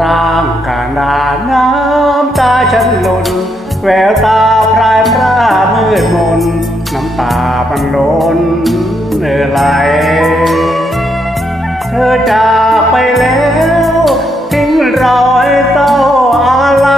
ร่างกาดาน้ำตาฉันหล่นแววตาพรายพร่ามืดมน น้ำตามันล้นเอ่อไหลเธอจากไปแล้วทิ้งรอยเศร้าอะไร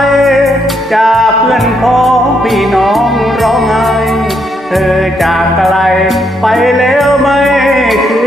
จากเพื่อนพ้องพี่น้องร้องไห้เธอจากไกลไปแล้วไม่คื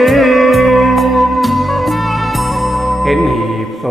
นเห็นหี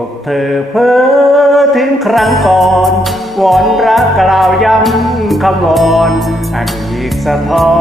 บเธอเพ้อถึงครั้งก่อนวอนรักกล่าวย้ำคำวอนอดีตสะท้อ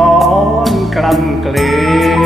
นกลำเกลือ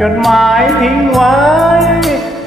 จดหมายทิ้งไว้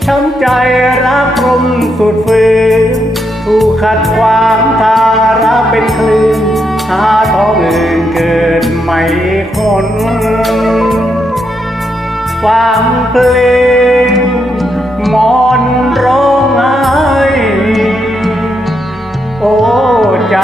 ช้ำใจรักรมสุดฝืนผู้ขัดขวางทาระเป็นคลื่นหาท้องอื่นเกิดไม่คนฟังเพลง มอนร้องไห้โอ้ใจ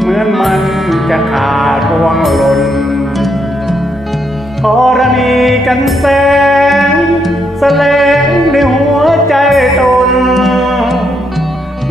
เหมือนมันจะขาดร่วงหล่นธรณีกันแสงแสลงในหัวใจตน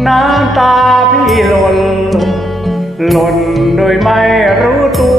น้ำตาพี่หล่นหล่นโดยไม่รู้ตัว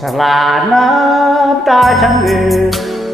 ดกุศลาน้ำตาฉันเอือ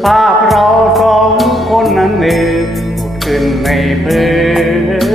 ภาพเราสองคนนั้นเออผุดขึ้นในเพื่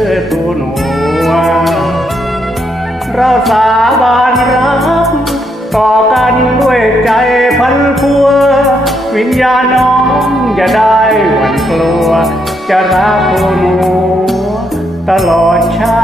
อตัวหนัวเราสาบานรักต่อกันด้วยใจพันพัว วิญญาณน้องอย่าได้หวั่นกลัว จะรักคุณหัวตลอดชา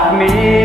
ตินี้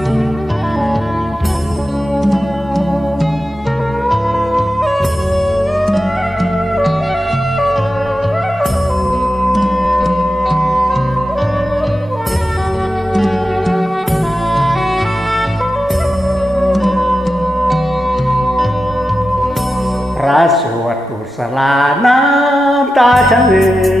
ระสวดกุศลาน้ำตาฉันเอือ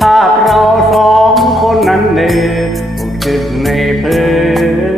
ภาพเราสองคนนั้นเนือพูดขึ้นในเพื่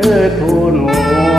อทูลหัว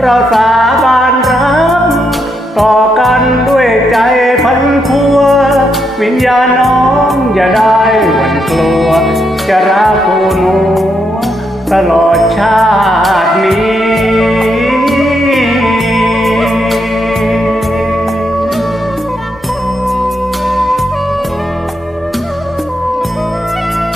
เราสาบานรักต่อกันด้วยใจพันพัว วิญญาณน้องอย่าได้หวั่นกลัว จะรักคุณหัวตลอดชาติ